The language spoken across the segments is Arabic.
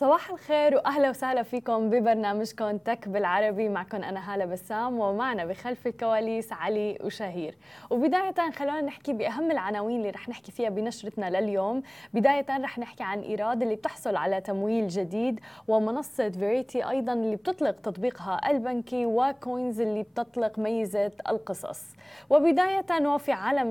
صباح الخير وأهلا وسهلا فيكم ببرنامجكم تك بالعربي. معكم أنا هالة بسام ومعنا بخلف الكواليس علي وشهير. وبداية خلونا نحكي بأهم العناوين اللي رح نحكي فيها بنشرتنا لليوم. بداية رح نحكي عن إيراد اللي بتحصل على تمويل جديد ومنصة فيريتي أيضا اللي بتطلق تطبيقها البنكي وكوينز اللي بتطلق ميزة القصص. وبداية وفي عالم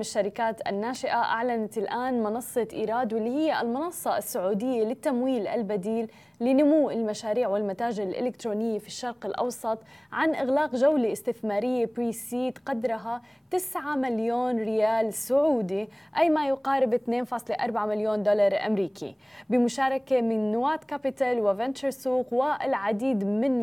الشركات الناشئة أعلنت الآن منصة إيراد واللي هي المنصة السعودية للتمويل البديل لنمو المشاريع والمتاجر الإلكترونية في الشرق الأوسط عن إغلاق جولة استثمارية pre-seed قدرها 9 مليون ريال سعودي أي ما يقارب 2.4 مليون دولار أمريكي. بمشاركة من نوات كابيتال وفنتشر سوق والعديد من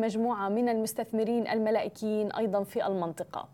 مجموعة من المستثمرين الملائكيين أيضا في المنطقة.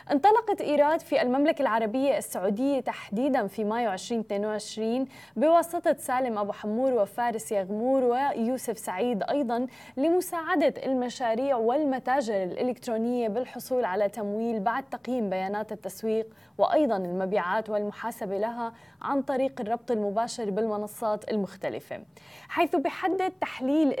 انطلقت إيراد في المملكة العربية السعودية تحديدا في مايو 2022 بواسطة سالم أبو حمور وفارس يغمور ويوسف سعيد أيضا لمساعدة المشاريع والمتاجر الإلكترونية بالحصول على تمويل بعد تقييم بيانات التسويق وأيضا المبيعات والمحاسبة لها عن طريق الربط المباشر بالمنصات المختلفة. حيث بحدد تحليل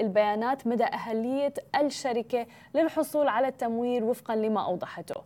البيانات مدى أهلية الشركة للحصول على التمويل وفقا لما أوضحته.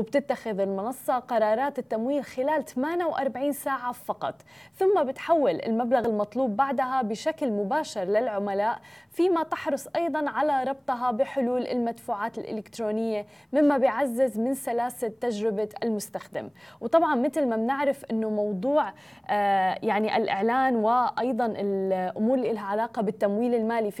وبتتخذ المنصة قرارات التمويل خلال 48 ساعة فقط ثم بتحول المبلغ المطلوب بعدها بشكل مباشر للعملاء فيما تحرص أيضا على ربطها بحلول المدفوعات الإلكترونية مما بيعزز من سلاسة تجربة المستخدم. وطبعا مثل ما بنعرف أنه موضوع آه، يعني الإعلان وأيضا الأمور اللي لها علاقة بالتمويل المالي في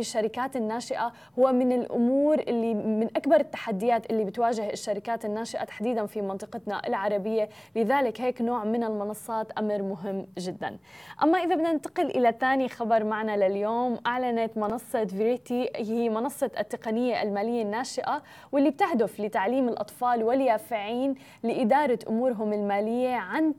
الشركات الناشئة هو من الأمور اللي من أكبر التحديات اللي بتواجه الشركات الناشئة تحديدا في منطقتنا العربية. لذلك هيك نوع من المنصات أمر مهم جدا. أما إذا بدنا ننتقل إلى ثاني خبر معنا لليوم أعلنت منصة فيريتي هي منصة التقنية المالية الناشئة واللي بتهدف لتعليم الأطفال واليافعين لإدارة أمورهم المالية عن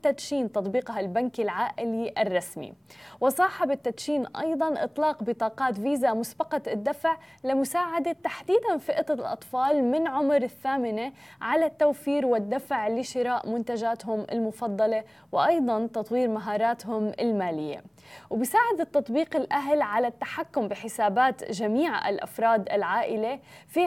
تدشين تطبيقها البنكي العائلي الرسمي. وصاحب التدشين أيضا إطلاق بطاقات فيزا مسبقة الدفع لمساعدة تحديدا فئة الأطفال من عمر الثامنة على التوفير والدفع. لشراء منتجاتهم المفضلة وأيضا تطوير مهاراتهم المالية. وبساعد التطبيق الأهل على التحكم بحسابات جميع الأفراد العائلة في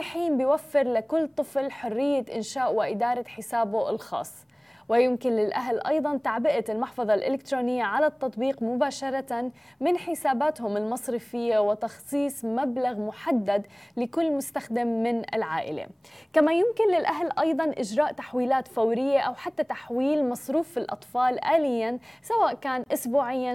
حين بيوفر لكل طفل حرية إنشاء وإدارة حسابه الخاص. ويمكن للأهل أيضا تعبئة المحفظة الإلكترونية على التطبيق مباشرة من حساباتهم المصرفية وتخصيص مبلغ محدد لكل مستخدم من العائلة. كما يمكن للأهل أيضا إجراء تحويلات فورية أو حتى تحويل مصروف الأطفال آليا سواء كان أسبوعيا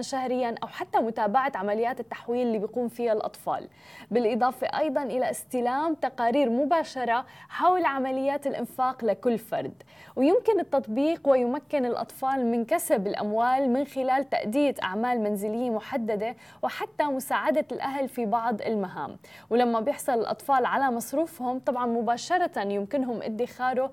شهريا أو حتى متابعة عمليات التحويل اللي بيقوم فيها الأطفال. بالإضافة أيضا إلى استلام تقارير مباشرة حول عمليات الإنفاق لكل فرد. ويمكن التطبيق يحقق ويمكن الأطفال من كسب الأموال من خلال تأدية أعمال منزلية محددة وحتى مساعدة الأهل في بعض المهام. ولما بيحصل الأطفال على مصروفهم طبعا مباشرة يمكنهم ادخاره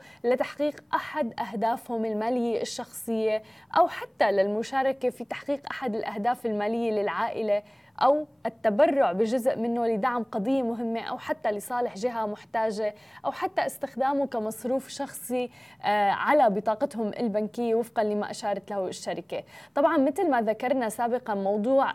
لتحقيق أحد أهدافهم المالية الشخصية أو حتى للمشاركة في تحقيق أحد الأهداف المالية للعائلة أو التبرع بجزء منه لدعم قضية مهمة أو حتى لصالح جهة محتاجة أو حتى استخدامه كمصروف شخصي آه، على بطاقتهم البنكية وفقا لما أشارت له الشركة. طبعا مثل ما ذكرنا سابقا موضوع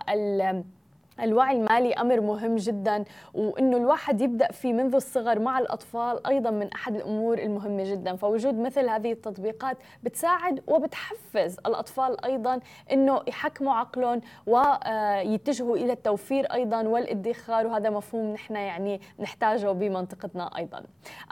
الوعي المالي أمر مهم جدا وإنه الواحد يبدأ فيه منذ الصغر مع الأطفال أيضا من أحد الأمور المهمة جدا. فوجود مثل هذه التطبيقات بتساعد وبتحفز الأطفال أيضا إنه يحكموا عقلهم ويتجهوا إلى التوفير أيضا والادخار وهذا مفهوم نحن يعني نحتاجه بمنطقتنا أيضا.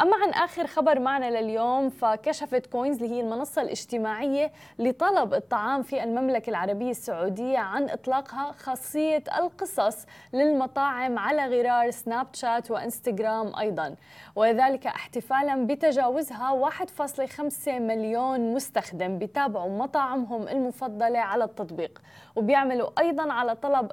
أما عن آخر خبر معنا لليوم فكشفت كوينز اللي هي المنصة الاجتماعية لطلب الطعام في المملكة العربية السعودية عن إطلاقها خاصية القصة مخصص للمطاعم على غرار سناب شات وإنستغرام أيضا. وذلك احتفالا بتجاوزها 1.5 مليون مستخدم بتابعوا مطاعمهم المفضلة على التطبيق. وبيعملوا أيضا على طلب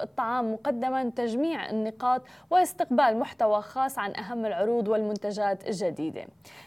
الطعام مقدما تجميع النقاط واستقبال محتوى خاص عن أهم العروض والمنتجات الجديدة.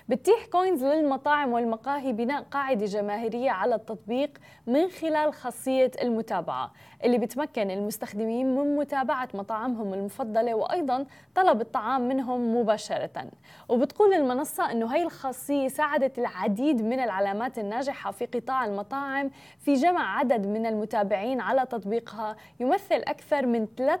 بتتيح كوينز للمطاعم والمقاهي بناء قاعدة جماهيرية على التطبيق من خلال خاصية المتابعة اللي بتمكن المستخدمين من متابعة متابعة مطاعمهم المفضلة وأيضا طلب الطعام منهم مباشرة. وبتقول المنصة أنه هي الخاصية ساعدت العديد من العلامات الناجحة في قطاع المطاعم في جمع عدد من المتابعين على تطبيقها. يمثل أكثر من ثلاث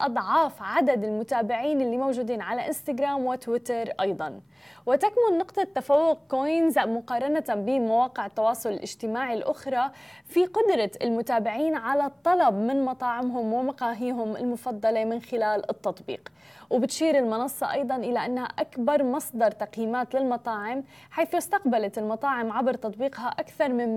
أضعاف عدد المتابعين اللي موجودين على إنستغرام وتويتر أيضا. وتكمن نقطة تفوق كوينز مقارنة بمواقع التواصل الاجتماعي الأخرى في قدرة المتابعين على الطلب من مطاعمهم ومقاهيهم المفضلة. من خلال التطبيق. وبتشير المنصة أيضا إلى أنها أكبر مصدر تقييمات للمطاعم حيث استقبلت المطاعم عبر تطبيقها أكثر من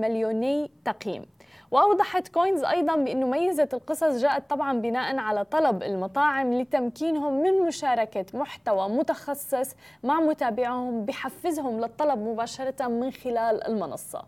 مليوني تقييم. وأوضحت كوينز أيضا بأنه ميزة القصص جاءت طبعا بناء على طلب المطاعم لتمكينهم من مشاركة محتوى متخصص مع متابعهم بحفزهم للطلب مباشرة من خلال المنصة.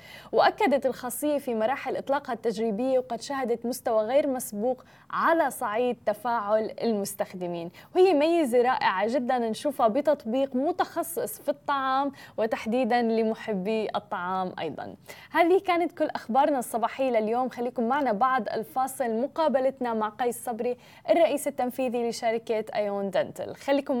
وأكدت الخاصية في مراحل إطلاقها التجريبية وقد شهدت مستوى غير مسبوق على صعيد تفاعل المستخدمين. وهي ميزة رائعة جدا نشوفها بتطبيق متخصص في الطعام وتحديدا لمحبي الطعام أيضا. هذه كانت كل أخبارنا الصباحية. لليوم خليكم معنا بعد الفاصل مقابلتنا مع قيس صبري الرئيس التنفيذي لشركة أيون دنتل خليكم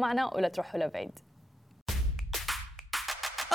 معنا ولا تروحوا لبعيد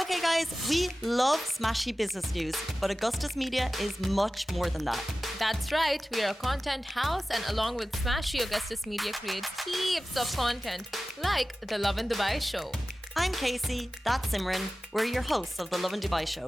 Okay, guys, we love smashy business news, but Augustus Media is much more than that. That's right, we are a content house, and along with Smashy, Augustus Media creates heaps of content, like the Love in Dubai show. I'm Casey, that's Simran. We're your hosts of the Love in Dubai show.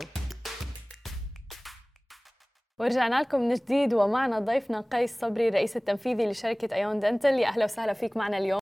ورجعنا لكم من جديد ومعنا ضيفنا قيس صبري الرئيس التنفيذي لشركة أيون دنتل يا أهلا وسهلا فيك معنا اليوم.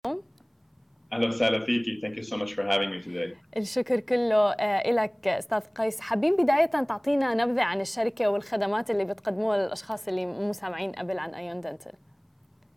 أهلا وسهلا فيكي thank you so much for having me today الشكر كله لك أستاذ قيس. حابين بداية تعطينا نبذة عن الشركة والخدمات اللي بتقدموها للأشخاص اللي مو سامعين قبل عن ايون دنتل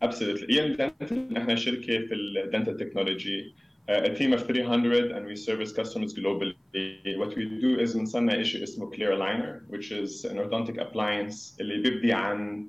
Absolutely. ايون دنتل نحن شركة في الدنتال تكنولوجي a team of 300 and we service customers globally. What we do is بنصنع شيء اسمه clear aligner which is an orthodontic appliance اللي بيبدي عن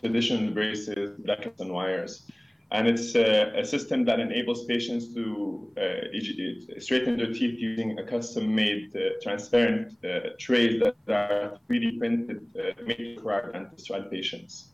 traditional braces, brackets and wires. And it's a, a system that enables patients to uh, straighten their teeth using a custom-made uh, transparent uh, trays that are 3D printed, made for our dentists and patients.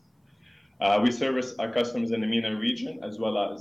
we service our customers in the MENA region as well as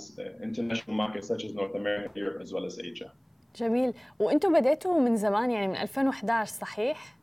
international markets such as North America, Europe, as well as Asia. جميل، وانتم بديتوا من زمان يعني من 2011 صحيح؟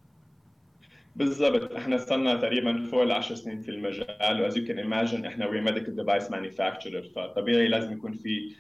بالضبط احنا صرنا تقريبا فوق ال 10 سنين في المجال واز يو كان ايماجن احنا وي ميديكال ديفايس مانيفاكتشرر فطبيعي لازم يكون في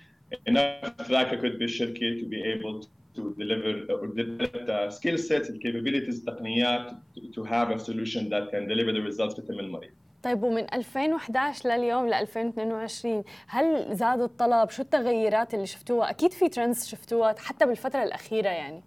enough track record بالشركه to be able to deliver or develop the skill sets الكابابيلتيز التقنيات to have a solution that can deliver the results بتم المريض. طيب ومن 2011 لليوم ل 2022 هل زاد الطلب؟ شو التغيرات اللي شفتوها؟ أكيد في trends شفتوها حتى بالفترة الأخيرة يعني.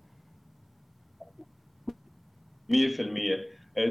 100%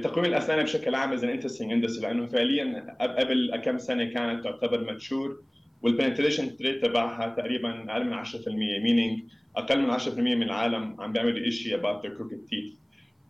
تقويم الأسنان بشكل عام is interesting industry لأنه فعليا قبل كم سنة كانت تعتبر mature وال penetration rate تبعها تقريبا أقل من 10% meaning أقل من 10% من العالم عم بيعملوا شيء about their crooked teeth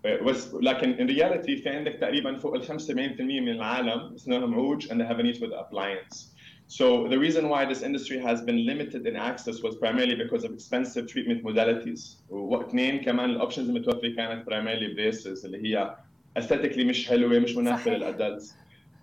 بس لكن in reality في عندك تقريبا فوق ال 75% من العالم اسنانهم عوج and they have a need for the appliance. So the reason why this industry has been limited in access was primarily because of expensive treatment modalities. واثنين كمان الاوبشنز المتوفره كانت primarily braces اللي هي aesthetically مش حلوه مش مناسبه للادلتس.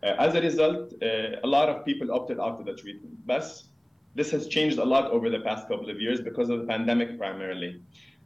Uh, as a result, uh, a lot of people opted out of the treatment. But this has changed a lot over the past couple of years because of the pandemic primarily.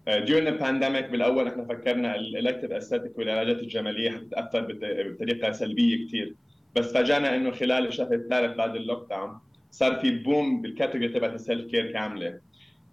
Uh, during the pandemic بالأول إحنا فكرنا ال elective aesthetic والعلاجات الجمالية حتتأثر بطريقة سلبية كثير بس فاجأنا إنه خلال الشهر الثالث بعد ال lockdown صار في boom بال category تبعت ال self care كاملة.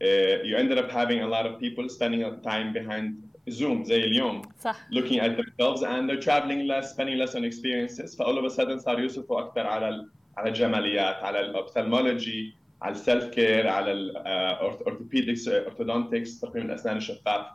Uh, you ended up having a lot of people spending time behind Zoom زي اليوم. صح. Looking at themselves and they're traveling less spending less on experiences. ف all of a sudden صاروا يوصفوا أكثر على على الجماليات على ال ophthalmology على ال self care على ال orthopedics orthodontics تقويم الاسنان الشفاف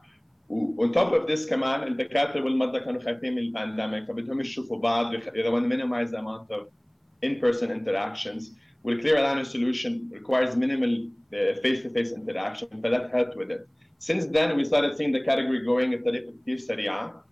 و on top of this كمان الدكاتره والمرضى كانوا خايفين من ال pandemic فبدهم يشوفوا بعض they want to minimize the amount of in-person interactions وال clear aligner solution requires minimal uh, face-to-face interaction ف that helped with it. Since then we started seeing the category growing بطريقه كثير سريعه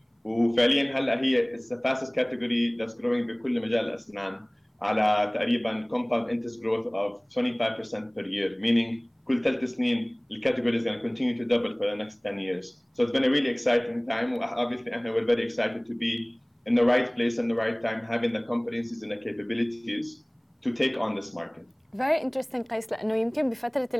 وفعليا هلا هي it's the fastest category that's growing بكل مجال الاسنان على تقريبا compound interest growth of 25% per year meaning كل ثلاث سنين الكاتيجوري is going to continue to double for the next 10 years. So it's been a really exciting time. Obviously, and we're very excited to be in the right place and the right time, having the competencies and the capabilities to take on this market. Very interesting قيس لأنه يمكن بفترة ال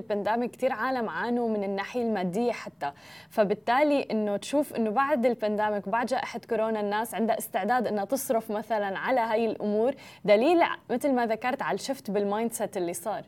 pandemic كثير عالم عانوا من الناحية المادية حتى. فبالتالي إنه تشوف إنه بعد ال pandemic وبعد جائحة كورونا الناس عندها استعداد إنها تصرف مثلا على هاي الأمور. دليل مثل ما ذكرت على الشفت بالمايند سيت اللي صار.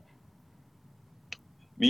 100%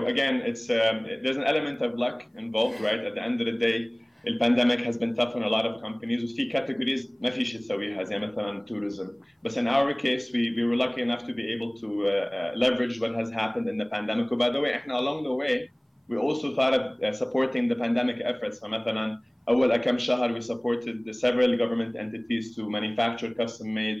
again it's um, there's an element of luck involved right at the end of the day البانديميك has been tough on a lot of companies وفي categories ما في شيء تسويها زي مثلا tourism بس in our case we, we were lucky enough to be able to uh, uh, leverage what has happened in the pandemic و by the way احنا along the way we also thought of uh, supporting the pandemic efforts فمثلا اول كم شهر we supported the several government entities to manufacture custom made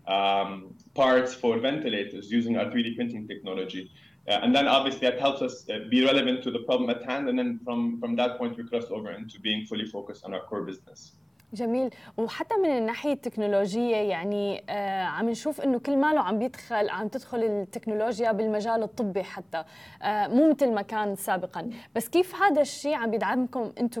um, parts for ventilators using our 3D printing technology Uh, And then obviously that helps us uh, be relevant to the problem at hand. And then from, from that point, we cross over into being fully focused on our core business. جميل. وحتى من الناحية التكنولوجية يعني آه عم نشوف إنه كل ماله عم بيدخل عم تدخل التكنولوجيا بالمجال الطبي حتى آه مو مثل ما كان سابقا. بس كيف هذا الشيء عم بيدعمكم أنتم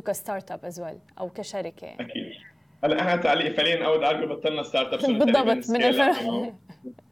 ك startup as well أو كشركة؟ أكيد. هلأ إحنا تعليق فعليا أول أرجو بطلنا ستارت اب بالضبط من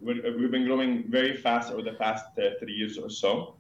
we've been growing very fast over the past uh, three years or so.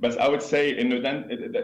But I would say انه then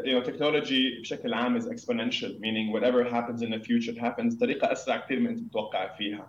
you know technology بشكل عام is exponential meaning whatever happens in the future happens طريقة أسرع كثير من أنت متوقع فيها.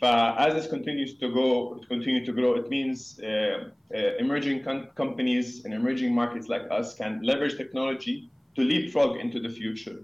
ف as this continues to go, continue to grow, it means uh, uh, emerging companies and emerging markets like us can leverage technology to leapfrog into the future.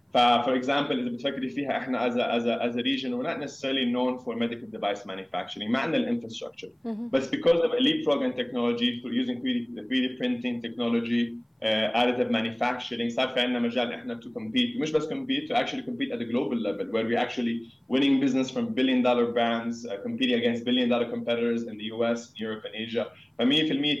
فور اكزامبل اذا بتفكري فيها احنا as a, as a, as a region we're not necessarily known for medical device manufacturing ما عندنا الانفراستراكشر بس because of a leapfrog in technology for using 3D, 3D printing technology uh, additive manufacturing صار في عندنا مجال احنا to compete مش بس compete to actually compete at a global level where we actually winning business from billion dollar brands uh, competing against billion dollar competitors in the US Europe and Asia ف 100%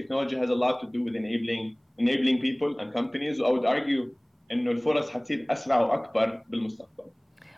technology has a lot to do with enabling enabling people and companies I would argue إنه الفرص حتصير أسرع وأكبر بالمستقبل.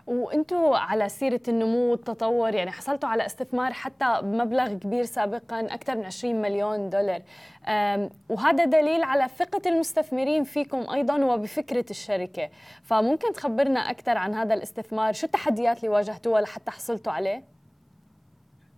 وأنتم على سيرة النمو والتطور يعني حصلتوا على استثمار حتى بمبلغ كبير سابقا أكثر من 20 مليون دولار. وهذا دليل على ثقة المستثمرين فيكم أيضا وبفكرة الشركة. فممكن تخبرنا أكثر عن هذا الاستثمار؟ شو التحديات اللي واجهتوها لحتى حصلتوا عليه؟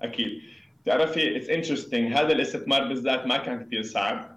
أكيد. تعرفي it's interesting هذا الاستثمار بالذات ما كان كثير صعب.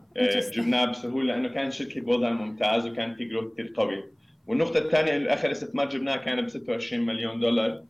جبناه بسهولة. لأنه كان شركة بوضع ممتاز وكان في growth كثير قوي. والنقطة الثانية إنه آخر استثمار جبناه كان ب 26 مليون دولار.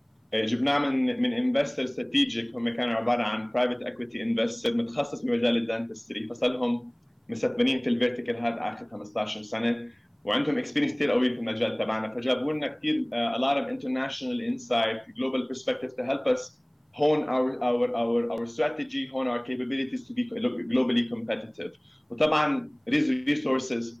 جبناه من من investor strategic هم كانوا عبارة عن private equity investor متخصص بمجال ال dentistry فصلهم مستثمرين في ال vertical هذا آخر 15 سنة. وعندهم experience كثير قوي في المجال تبعنا. فجابوا لنا كثير a lot of international insight global perspective to help us hone our our our our strategy, hone our capabilities to be globally competitive. وطبعا these resources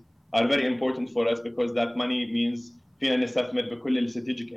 are very important for us because that money means فينا نستثمر بكل الستراتيجيك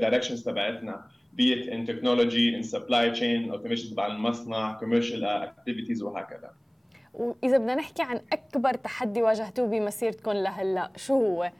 directions تبعتنا be it in technology, in supply chain, automation تبع المصنع, commercial activities وهكذا. وإذا بدنا نحكي عن أكبر تحدي واجهتوه بمسيرتكم لهلا، شو هو؟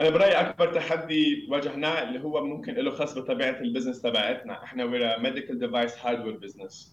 أنا برأيي أكبر تحدي واجهناه اللي هو ممكن له خاص بطبيعة ال business تبعتنا. إحنا medical device hardware business.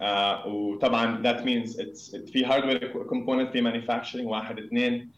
uh, وطبعا means it's في hardware component في manufacturing واحد اثنين.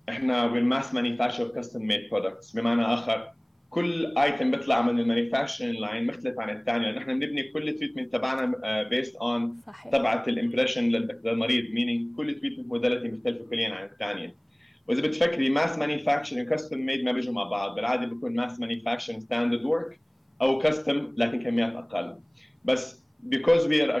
إحنا we're mass manufacture custom made products. بمعنى آخر كل item بيطلع من ال manufacturing line مختلف عن الثاني لأن إحنا بنبني كل treatment تبعنا based on تبعة ال impression للمريض. Meaning كل treatment modality مختلفه كليا عن الثانية. واذا بتفكري ماس مانيفاكتشرنج كاستم ميد ما بيجوا مع بعض بالعاده بيكون ماس مانيفاكتشرنج ستاندرد ورك او كاستم لكن كميات اقل بس because we are a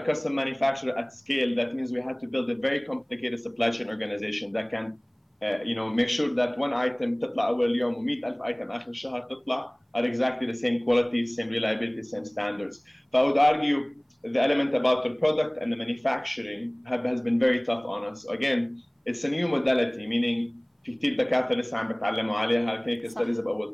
custom manufacturer at scale that means we had to build a very complicated supply chain organization that can uh, you know make sure that one item تطلع اول اليوم و100000 item اخر الشهر تطلع are exactly the same quality same reliability same standards I would argue the element about the product and the manufacturing have, has been very tough on us again it's a new modality meaning في كثير دكاترة لسه عم بتعلموا عليها ال clinical studies بأول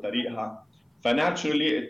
طريقها. ف naturally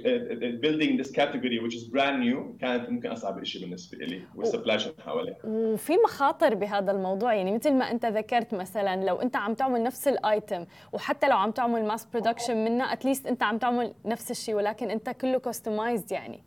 building this category which is brand new كانت ممكن أصعب شيء بالنسبة لي وال supply حواليها. وفي مخاطر بهذا الموضوع يعني مثل ما أنت ذكرت مثلا لو أنت عم تعمل نفس ال item وحتى لو عم تعمل mass production منها at least أنت عم تعمل نفس الشيء ولكن أنت كله customized يعني.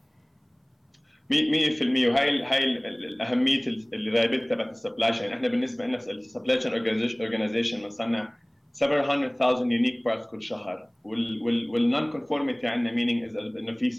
100% وهي هاي الأهمية الرابط تبعت ال supply chain إحنا بالنسبة لنا ال supply chain organization بنصنع 700,000 unique parts كل شهر. وال وال وال non-conformity عندنا meaning is إنه في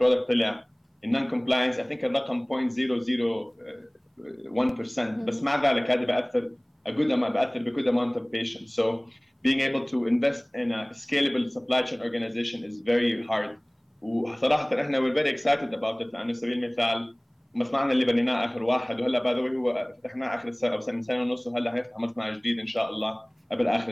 product طلع ال non-compliance I think الرقم 0.001% بس مع ذلك هذا بأثر a good amount بأثر ب good amount of patients. So being able to invest in a scalable supply chain organization is very hard. وصراحة إحنا we're very excited about it. لأنه سبيل المثال مصنعنا اللي بنيناه آخر واحد وهلأ باي ذا هو فتحناه آخر السنة أو من سنة ونص وهلأ حنفتح مصنع جديد إن شاء الله. قبل اخر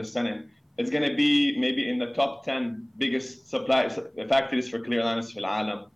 السنه it's going to be maybe in the top 10 biggest supply factories for clear aligners في العالم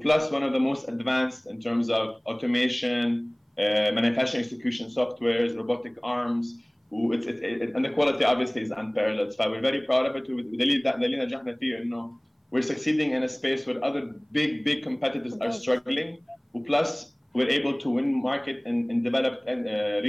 plus one of the most advanced in terms of automation uh, manufacturing execution softwares robotic arms it's, it, it, and the quality obviously is unparalleled so we're very proud of it ودليل دليل نجاحنا فيه انه we're succeeding in a space where other big big competitors are struggling plus we're able to win market in, in developed uh,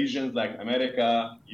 regions like America,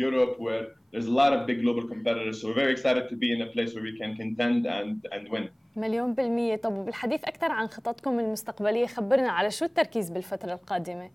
Europe, where there's a lot of big global competitors. So we're very excited to be in a place where we can contend and, and win. مليون بالمية طب وبالحديث أكثر عن خططكم المستقبلية خبرنا على شو التركيز بالفترة القادمة؟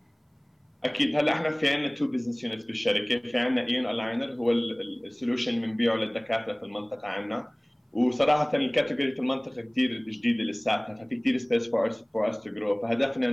أكيد هلأ إحنا في عندنا two business units بالشركة في عندنا Eon Aligner هو ال solution اللي بنبيعه للدكاترة في المنطقة عندنا وصراحة ال category في المنطقة كثير جديدة لساتها ففي كثير space for us for us to grow فهدفنا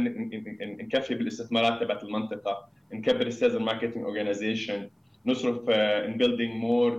نكفي بالاستثمارات تبعت المنطقة نكبر ال sales marketing organization نصرف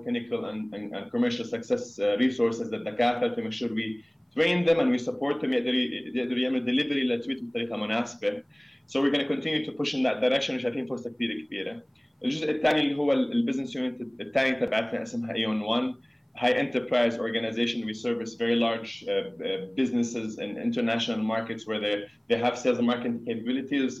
clinical and, and, and commercial success uh, resources للدكاترة to make sure we train them and we support them يقدروا يقدروا يعملوا delivery للتويت بطريقة مناسبة. So we're going to continue to push in that direction وشايفين فرصة كثير كبيرة. الجزء الثاني اللي هو ال business unit الثاني تبعتنا اسمها Eon 1 high enterprise organization. We service very large uh, uh, businesses in international markets where they, they have sales and marketing capabilities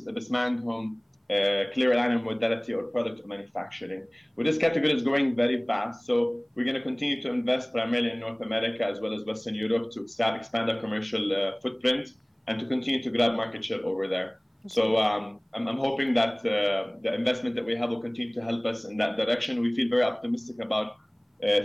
بس ما عندهم uh, clear aligner modality or product or manufacturing. Well, this category is growing very fast, so we're going to continue to invest primarily in North America as well as Western Europe to expand our commercial uh, footprint and to continue to grab market share over there. So um, I'm, I'm, hoping that uh, the investment that we have will continue to help us in that direction. We feel very optimistic about uh,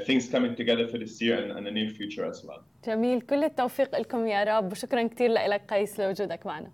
things coming together for this year and, and the near future as well. جميل كل التوفيق لكم يا رب وشكرا كثير لك قيس لوجودك معنا.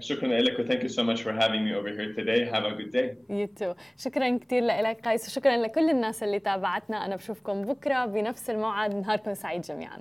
شكرا لك و thank you so much for having me over here today. Have a good day. You too. شكرا كثير لك قيس وشكرا لكل الناس اللي تابعتنا أنا بشوفكم بكرة بنفس الموعد نهاركم سعيد جميعا.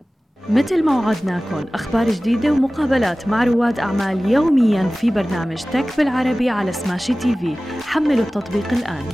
مثل ما وعدناكم أخبار جديدة ومقابلات مع رواد أعمال يوميا في برنامج تك بالعربي على سماشي تي في حملوا التطبيق الآن